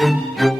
แล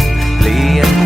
น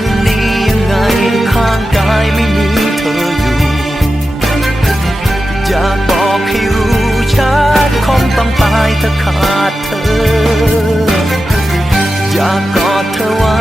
น อากกอดเธอไว้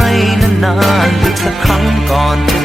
นานๆหรือสักครั้งก่อนเธอ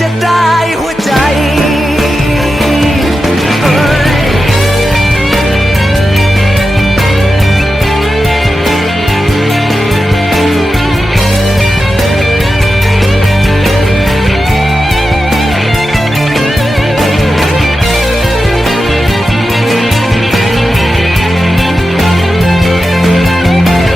จะได้หัวใจ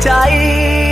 চাই